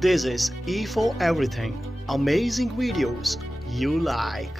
This is E for Everything. Amazing videos you like.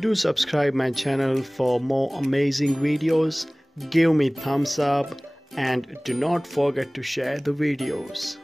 Do subscribe my channel for more amazing videos. Give me thumbs up and do not forget to share the videos.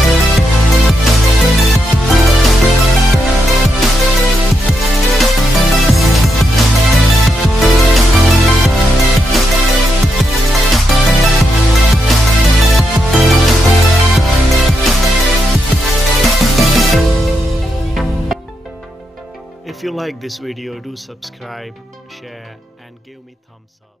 If you like this video, do subscribe, share and give me thumbs up.